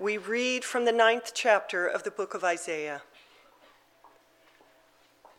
we read from the ninth chapter of the book of Isaiah.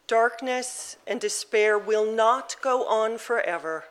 Darkness and despair will not go on forever.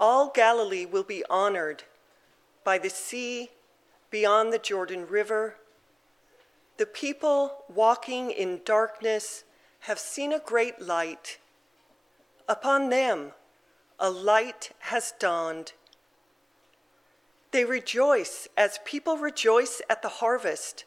All Galilee will be honored by the sea beyond the Jordan River. The people walking in darkness have seen a great light. Upon them, a light has dawned. They rejoice as people rejoice at the harvest,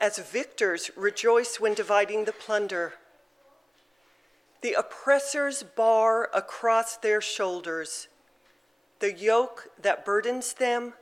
as victors rejoice when dividing the plunder. The oppressor's bar across their shoulders, the yoke that burdens them,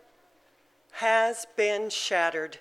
has been shattered.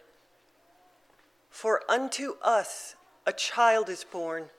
For unto us a child is born,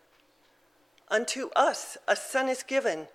unto us a son is given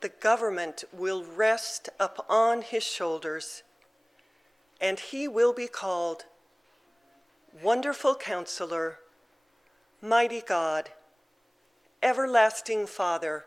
the government will rest upon his shoulders, and he will be called Wonderful Counselor, Mighty God, Everlasting Father,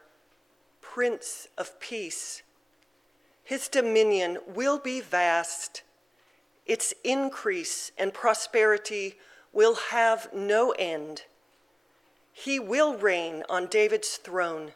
Prince of Peace. His dominion will be vast, its increase and prosperity will have no end. He will reign on David's throne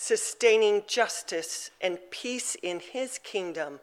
sustaining justice and peace in his kingdom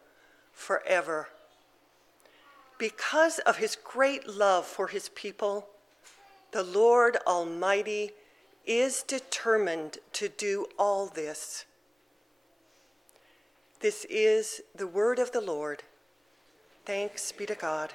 forever. Because of his great love for his people, the Lord Almighty is determined to do all this. This is the word of the Lord. Thanks be to God.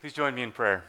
Please join me in prayer.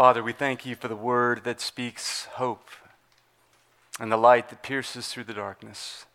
Father, we thank you for the word that speaks hope and the light that pierces through the darkness.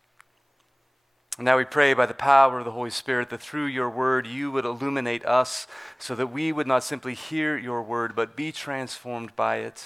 And now we pray by the power of the Holy Spirit that through your word you would illuminate us so that we would not simply hear your word, but be transformed by it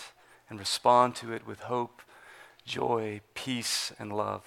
and respond to it with hope, joy, peace, and love.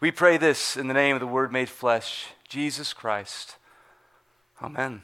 We pray this in the name of the Word made flesh, Jesus Christ. Amen.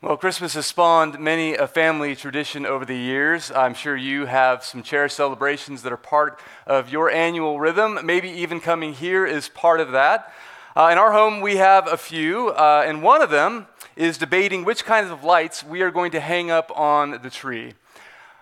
Well, Christmas has spawned many a family tradition over the years. I'm sure you have some cherished celebrations that are part of your annual rhythm. Maybe even coming here is part of that. Uh, in our home, we have a few, uh, and one of them is debating which kinds of lights we are going to hang up on the tree.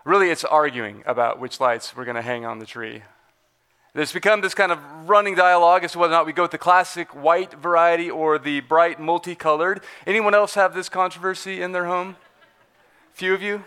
Really, it's arguing about which lights we're going to hang on the tree. There's become this kind of running dialogue as to whether or not we go with the classic white variety or the bright multicolored. Anyone else have this controversy in their home? Few of you?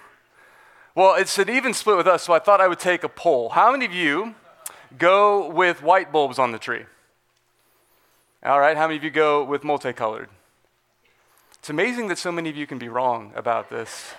Well, it's an even split with us, so I thought I would take a poll. How many of you go with white bulbs on the tree? All right, how many of you go with multicolored? It's amazing that so many of you can be wrong about this.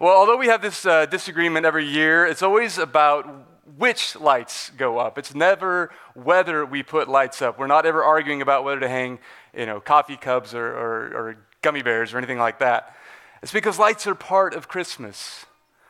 well, although we have this uh, disagreement every year, it's always about which lights go up. It's never whether we put lights up. We're not ever arguing about whether to hang, you know, coffee cups or, or, or gummy bears or anything like that. It's because lights are part of Christmas.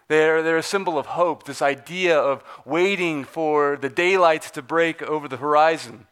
They're, they're a symbol of hope, this idea of waiting for the daylight to break over the horizon.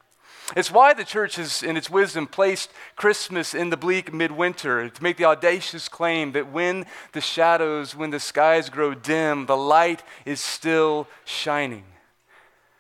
It's why the church has, in its wisdom, placed Christmas in the bleak midwinter to make the audacious claim that when the shadows, when the skies grow dim, the light is still shining.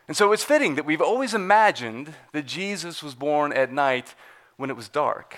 And so it's fitting that we've always imagined that Jesus was born at night when it was dark.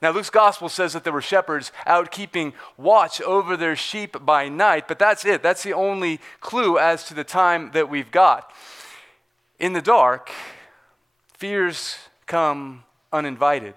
Now, Luke's gospel says that there were shepherds out keeping watch over their sheep by night, but that's it. That's the only clue as to the time that we've got. In the dark, fears come uninvited.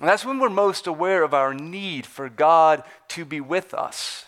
And that's when we're most aware of our need for God to be with us.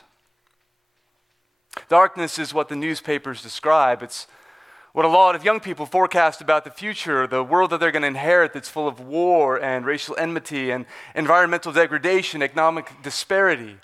Darkness is what the newspapers describe. It's what a lot of young people forecast about the future, the world that they're going to inherit that's full of war and racial enmity and environmental degradation, economic disparity.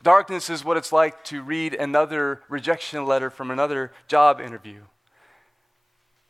Darkness is what it's like to read another rejection letter from another job interview.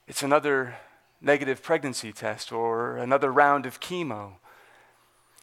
It's another negative pregnancy test or another round of chemo.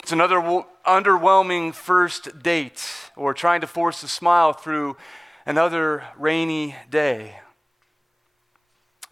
It's another w- underwhelming first date or trying to force a smile through another rainy day.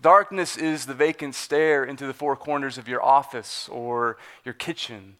Darkness is the vacant stare into the four corners of your office or your kitchen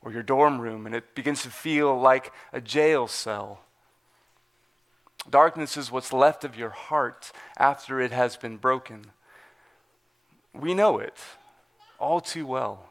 or your dorm room, and it begins to feel like a jail cell. Darkness is what's left of your heart after it has been broken. We know it all too well.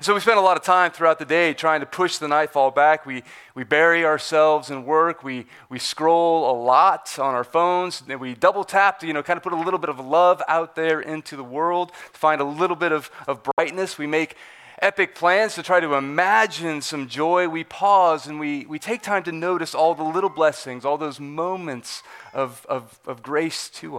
So we spend a lot of time throughout the day trying to push the nightfall back. We, we bury ourselves in work. We, we scroll a lot on our phones. And we double tap to, you know, kind of put a little bit of love out there into the world, to find a little bit of, of brightness. We make epic plans to try to imagine some joy, we pause and we, we take time to notice all the little blessings, all those moments of, of, of grace to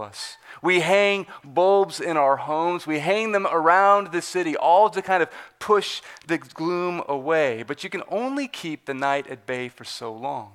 us. We hang bulbs in our homes, we hang them around the city, all to kind of push the gloom away. But you can only keep the night at bay for so long.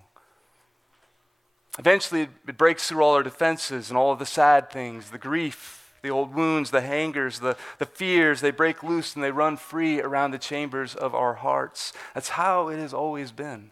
Eventually, it breaks through all our defenses and all of the sad things, the grief, the old wounds, the hangers, the, the fears, they break loose and they run free around the chambers of our hearts. That's how it has always been.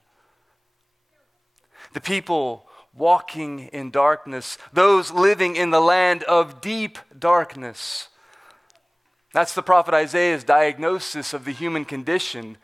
The people walking in darkness, those living in the land of deep darkness. That's the prophet Isaiah's diagnosis of the human condition.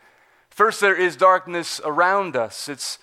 First, there is darkness around us. It's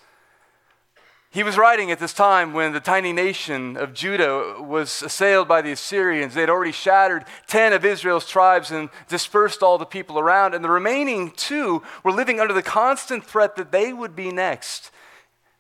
he was writing at this time when the tiny nation of Judah was assailed by the Assyrians. They had already shattered 10 of Israel's tribes and dispersed all the people around, and the remaining two were living under the constant threat that they would be next.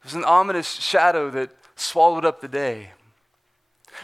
It was an ominous shadow that swallowed up the day.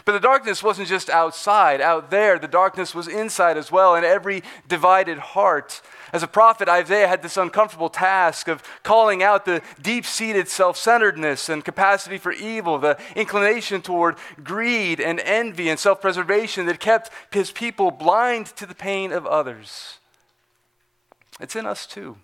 But the darkness wasn't just outside, out there. The darkness was inside as well, in every divided heart. As a prophet, Isaiah had this uncomfortable task of calling out the deep seated self centeredness and capacity for evil, the inclination toward greed and envy and self preservation that kept his people blind to the pain of others. It's in us too.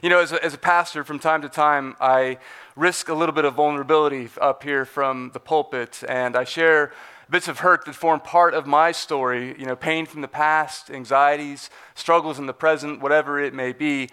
You know, as a, as a pastor, from time to time, I risk a little bit of vulnerability up here from the pulpit, and I share bits of hurt that form part of my story, you know, pain from the past, anxieties, struggles in the present, whatever it may be.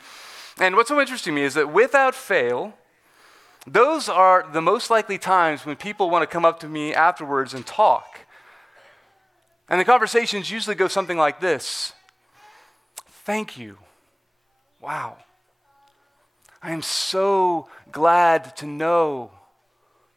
And what's so interesting to me is that without fail, those are the most likely times when people want to come up to me afterwards and talk. And the conversations usually go something like this Thank you. Wow. I am so glad to know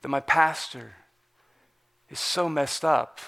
that my pastor is so messed up.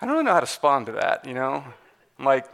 I don't really know how to respond to that, you know? I'm like,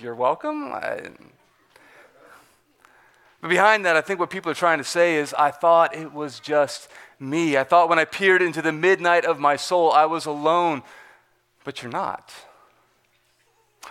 you're welcome? I... But behind that, I think what people are trying to say is, I thought it was just me. I thought when I peered into the midnight of my soul, I was alone. But you're not.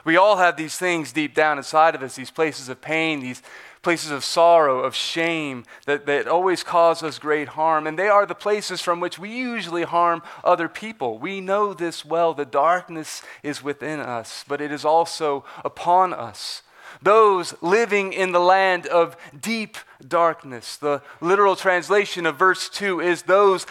We all have these things deep down inside of us, these places of pain, these places of sorrow, of shame, that, that always cause us great harm. And they are the places from which we usually harm other people. We know this well. The darkness is within us, but it is also upon us. Those living in the land of deep darkness. The literal translation of verse 2 is those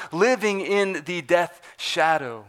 living in the death shadow.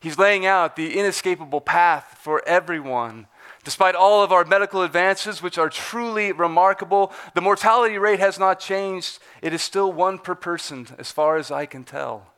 He's laying out the inescapable path for everyone Despite all of our medical advances, which are truly remarkable, the mortality rate has not changed. It is still one per person, as far as I can tell.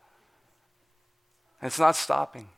And it's not stopping.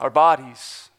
Our bodies,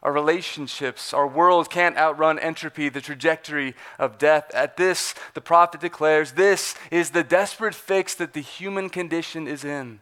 our relationships, our world can't outrun entropy, the trajectory of death. At this, the prophet declares, this is the desperate fix that the human condition is in.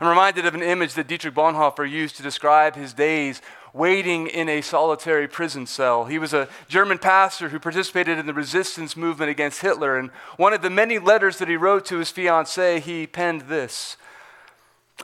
I'm reminded of an image that Dietrich Bonhoeffer used to describe his days waiting in a solitary prison cell. He was a German pastor who participated in the resistance movement against Hitler. And one of the many letters that he wrote to his fiancee, he penned this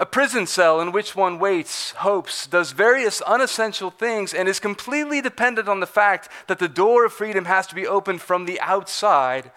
A prison cell in which one waits, hopes, does various unessential things, and is completely dependent on the fact that the door of freedom has to be opened from the outside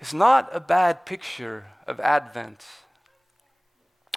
is not a bad picture of Advent.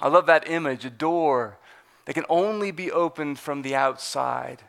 I love that image, a door that can only be opened from the outside.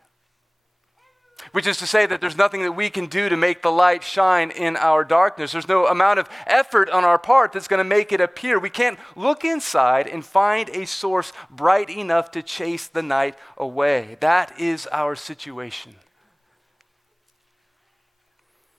Which is to say that there's nothing that we can do to make the light shine in our darkness. There's no amount of effort on our part that's going to make it appear. We can't look inside and find a source bright enough to chase the night away. That is our situation.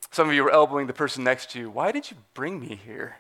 Some of you are elbowing the person next to you. Why did you bring me here?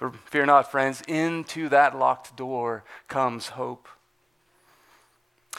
But fear not, friends, into that locked door comes hope.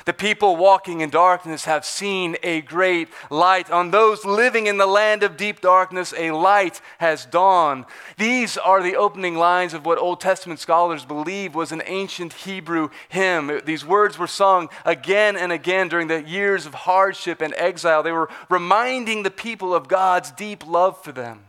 The people walking in darkness have seen a great light. On those living in the land of deep darkness, a light has dawned. These are the opening lines of what Old Testament scholars believe was an ancient Hebrew hymn. These words were sung again and again during the years of hardship and exile. They were reminding the people of God's deep love for them.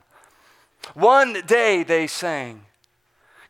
One day, they sang,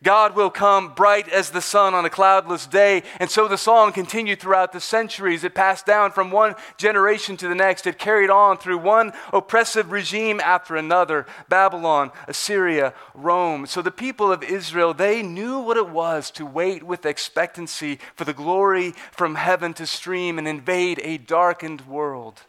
God will come bright as the sun on a cloudless day. And so the song continued throughout the centuries. It passed down from one generation to the next. It carried on through one oppressive regime after another Babylon, Assyria, Rome. So the people of Israel, they knew what it was to wait with expectancy for the glory from heaven to stream and invade a darkened world.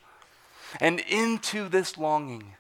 And into this longing,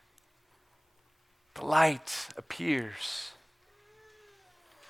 the light appears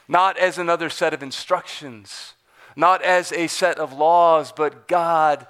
not as another set of instructions, not as a set of laws, but God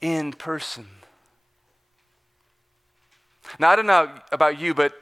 in person. Now, I don't know about you, but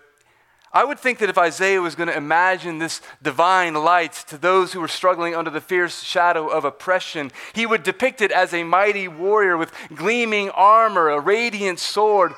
I would think that if Isaiah was going to imagine this divine light to those who were struggling under the fierce shadow of oppression, he would depict it as a mighty warrior with gleaming armor, a radiant sword.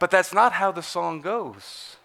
But that's not how the song goes.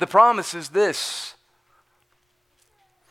The promise is this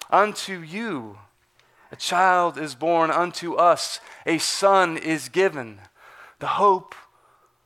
Unto you a child is born, unto us a son is given. The hope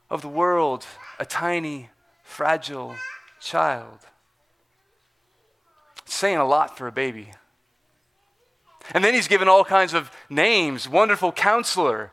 of the world, a tiny, fragile child. It's saying a lot for a baby. And then he's given all kinds of names wonderful counselor,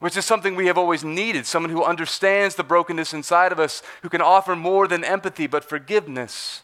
which is something we have always needed someone who understands the brokenness inside of us, who can offer more than empathy but forgiveness.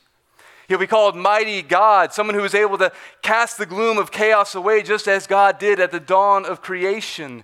He'll be called Mighty God, someone who is able to cast the gloom of chaos away just as God did at the dawn of creation.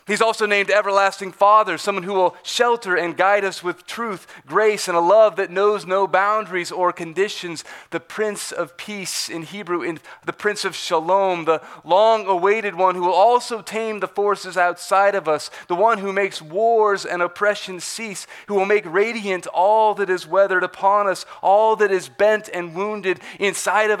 He's also named Everlasting Father, someone who will shelter and guide us with truth, grace, and a love that knows no boundaries or conditions. The Prince of Peace in Hebrew, in the Prince of Shalom, the long awaited one who will also tame the forces outside of us, the one who makes wars and oppression cease, who will make radiant all that is weathered upon us, all that is bent and wounded inside of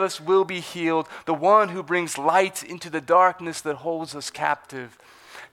us will be healed, the one who brings light into the darkness that holds us captive.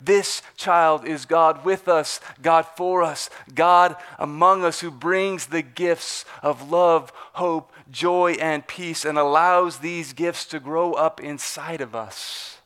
This child is God with us, God for us, God among us who brings the gifts of love, hope, joy, and peace and allows these gifts to grow up inside of us.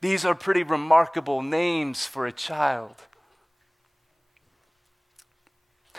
These are pretty remarkable names for a child.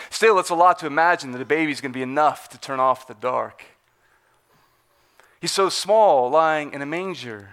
Still, it's a lot to imagine that a baby is going to be enough to turn off the dark. He's so small, lying in a manger.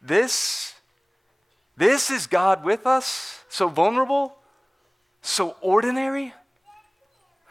This this is God with us, so vulnerable, so ordinary.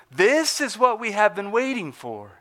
This is what we have been waiting for.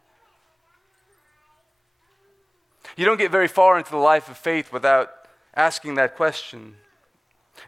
You don't get very far into the life of faith without asking that question.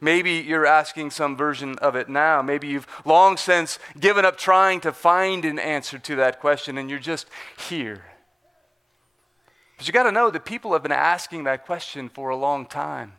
Maybe you're asking some version of it now. Maybe you've long since given up trying to find an answer to that question and you're just here. But you got to know that people have been asking that question for a long time.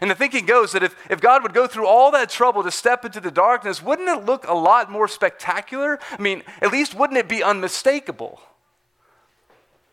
And the thinking goes that if, if God would go through all that trouble to step into the darkness, wouldn't it look a lot more spectacular? I mean, at least wouldn't it be unmistakable?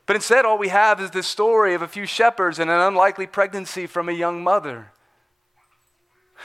But instead, all we have is this story of a few shepherds and an unlikely pregnancy from a young mother.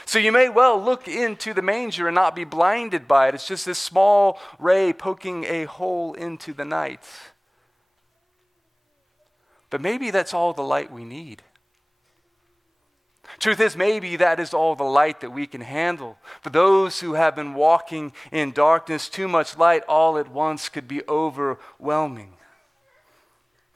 So you may well look into the manger and not be blinded by it. It's just this small ray poking a hole into the night. But maybe that's all the light we need. Truth is, maybe that is all the light that we can handle. For those who have been walking in darkness, too much light all at once could be overwhelming.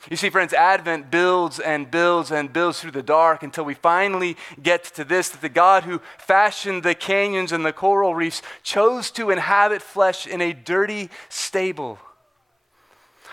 You see, friends, Advent builds and builds and builds through the dark until we finally get to this that the God who fashioned the canyons and the coral reefs chose to inhabit flesh in a dirty stable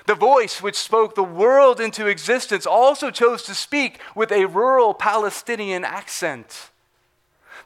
the voice which spoke the world into existence also chose to speak with a rural Palestinian accent.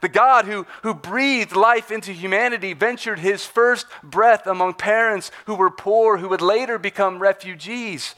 The God who, who breathed life into humanity ventured his first breath among parents who were poor, who would later become refugees.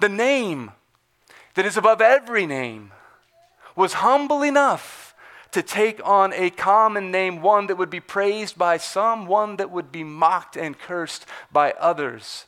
The name that is above every name was humble enough to take on a common name, one that would be praised by some, one that would be mocked and cursed by others.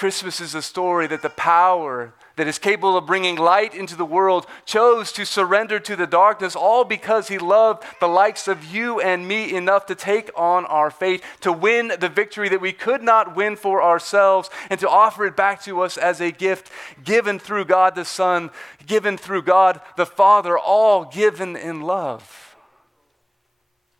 Christmas is a story that the power that is capable of bringing light into the world chose to surrender to the darkness, all because he loved the likes of you and me enough to take on our fate, to win the victory that we could not win for ourselves, and to offer it back to us as a gift given through God the Son, given through God the Father, all given in love.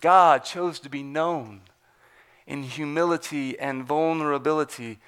God chose to be known in humility and vulnerability.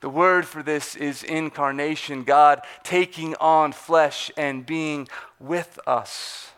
The word for this is incarnation, God taking on flesh and being with us.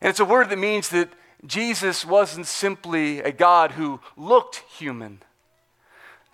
And it's a word that means that Jesus wasn't simply a God who looked human.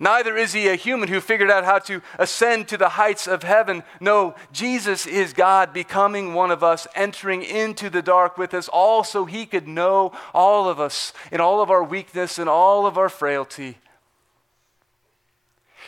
Neither is he a human who figured out how to ascend to the heights of heaven. No, Jesus is God becoming one of us, entering into the dark with us, all so he could know all of us in all of our weakness and all of our frailty.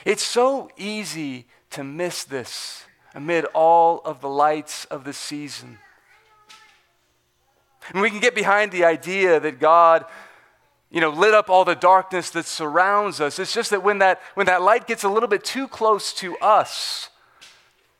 It's so easy to miss this amid all of the lights of the season. And we can get behind the idea that God you know, lit up all the darkness that surrounds us. It's just that when that, when that light gets a little bit too close to us,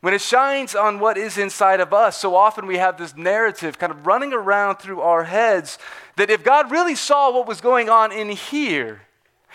when it shines on what is inside of us, so often we have this narrative kind of running around through our heads that if God really saw what was going on in here,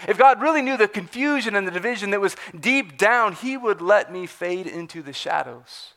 if God really knew the confusion and the division that was deep down, He would let me fade into the shadows.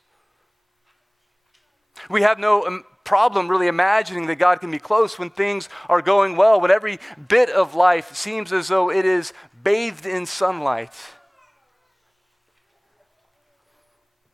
We have no problem really imagining that God can be close when things are going well, when every bit of life seems as though it is bathed in sunlight.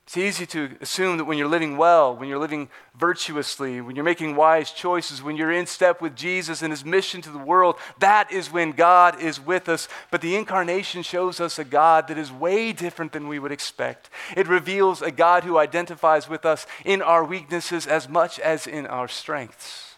It's easy to assume that when you're living well, when you're living virtuously, when you're making wise choices, when you're in step with Jesus and his mission to the world, that is when God is with us. But the incarnation shows us a God that is way different than we would expect. It reveals a God who identifies with us in our weaknesses as much as in our strengths.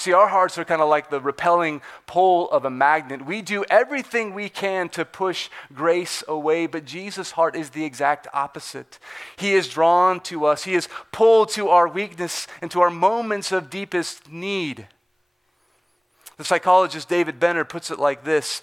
See, our hearts are kind of like the repelling pole of a magnet. We do everything we can to push grace away, but Jesus' heart is the exact opposite. He is drawn to us, He is pulled to our weakness and to our moments of deepest need. The psychologist David Benner puts it like this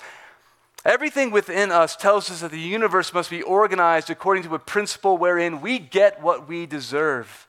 Everything within us tells us that the universe must be organized according to a principle wherein we get what we deserve.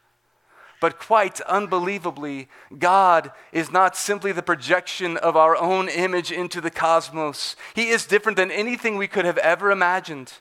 But quite unbelievably, God is not simply the projection of our own image into the cosmos. He is different than anything we could have ever imagined.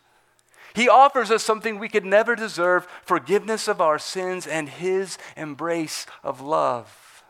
He offers us something we could never deserve forgiveness of our sins and His embrace of love.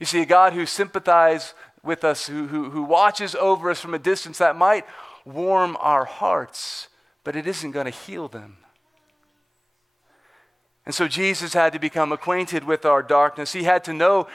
You see, a God who sympathizes with us, who, who, who watches over us from a distance, that might warm our hearts, but it isn't going to heal them. And so Jesus had to become acquainted with our darkness. He had to know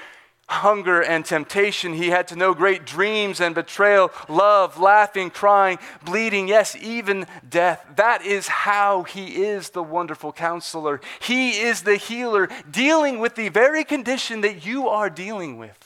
hunger and temptation. He had to know great dreams and betrayal, love, laughing, crying, bleeding, yes, even death. That is how he is the wonderful counselor. He is the healer, dealing with the very condition that you are dealing with.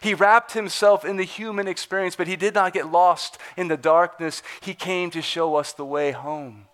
He wrapped himself in the human experience, but he did not get lost in the darkness. He came to show us the way home.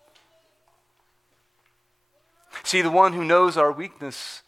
See, the one who knows our weakness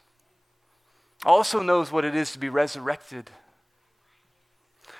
also knows what it is to be resurrected,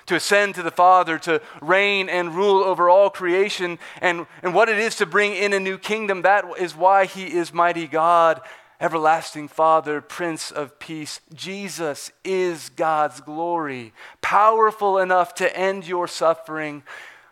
to ascend to the Father, to reign and rule over all creation, and, and what it is to bring in a new kingdom. That is why he is mighty God, everlasting Father, Prince of Peace. Jesus is God's glory, powerful enough to end your suffering,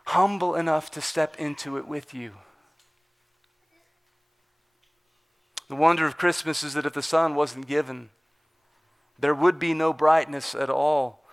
humble enough to step into it with you. The wonder of Christmas is that if the sun wasn't given, there would be no brightness at all.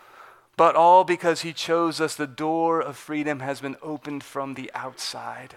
But all because he chose us, the door of freedom has been opened from the outside.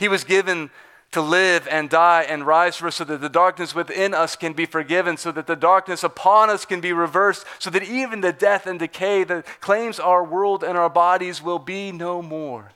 He was given to live and die and rise for us so that the darkness within us can be forgiven, so that the darkness upon us can be reversed, so that even the death and decay that claims our world and our bodies will be no more.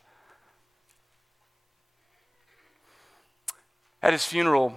At his funeral,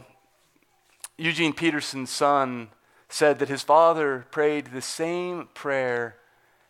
Eugene Peterson's son said that his father prayed the same prayer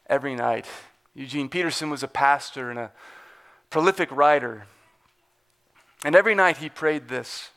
every night. Eugene Peterson was a pastor and a prolific writer. And every night he prayed this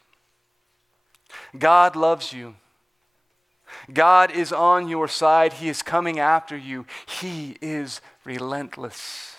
God loves you. God is on your side. He is coming after you. He is relentless.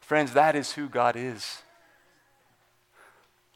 Friends, that is who God is.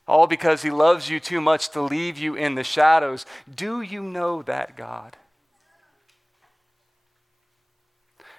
All because He loves you too much to leave you in the shadows. Do you know that God?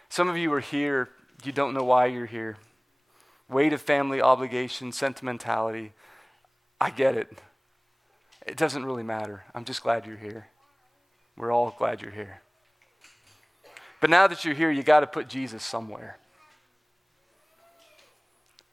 Some of you are here, you don't know why you're here. Weight of family obligation, sentimentality. I get it. It doesn't really matter. I'm just glad you're here. We're all glad you're here. But now that you're here, you got to put Jesus somewhere.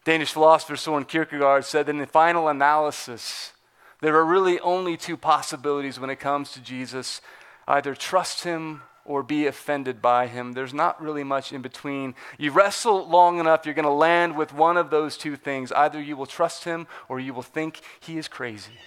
Danish philosopher Soren Kierkegaard said that in the final analysis, there are really only two possibilities when it comes to Jesus either trust him or be offended by him. There's not really much in between. You wrestle long enough, you're going to land with one of those two things. Either you will trust him or you will think he is crazy.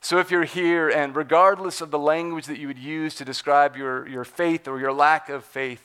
So if you're here and regardless of the language that you would use to describe your, your faith or your lack of faith,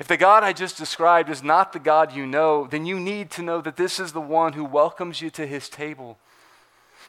if the God I just described is not the God you know, then you need to know that this is the one who welcomes you to his table,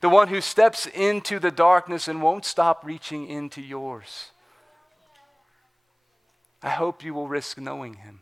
the one who steps into the darkness and won't stop reaching into yours. I hope you will risk knowing him.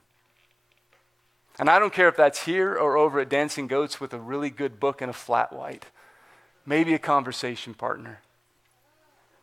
And I don't care if that's here or over at Dancing Goats with a really good book and a flat white, maybe a conversation partner.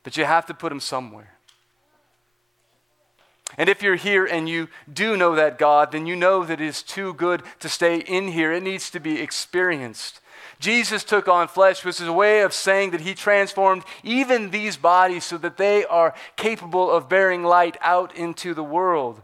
But you have to put him somewhere. And if you're here and you do know that God, then you know that it is too good to stay in here. It needs to be experienced. Jesus took on flesh, which is a way of saying that he transformed even these bodies so that they are capable of bearing light out into the world.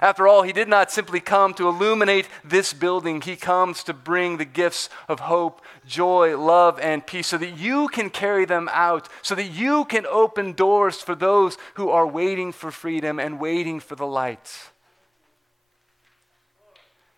After all, he did not simply come to illuminate this building. He comes to bring the gifts of hope, joy, love, and peace so that you can carry them out, so that you can open doors for those who are waiting for freedom and waiting for the light.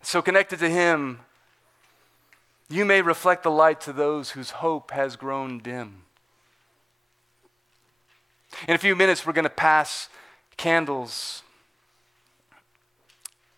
So, connected to him, you may reflect the light to those whose hope has grown dim. In a few minutes, we're going to pass candles.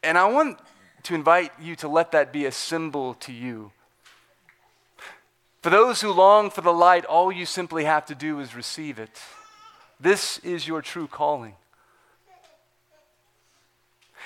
And I want to invite you to let that be a symbol to you. For those who long for the light, all you simply have to do is receive it. This is your true calling.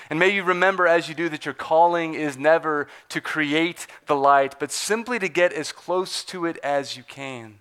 And may you remember as you do that your calling is never to create the light, but simply to get as close to it as you can.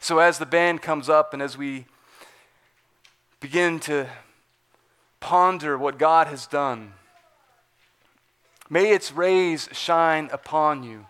So, as the band comes up and as we begin to ponder what God has done, may its rays shine upon you.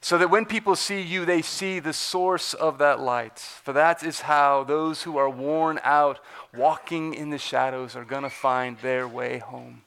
So that when people see you, they see the source of that light. For that is how those who are worn out, walking in the shadows, are going to find their way home.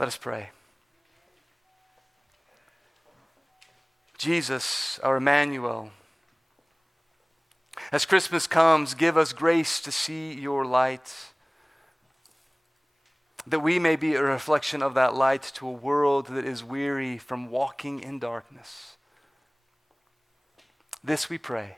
Let us pray. Jesus, our Emmanuel, as Christmas comes, give us grace to see your light that we may be a reflection of that light to a world that is weary from walking in darkness. This we pray.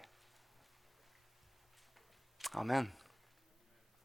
Amen.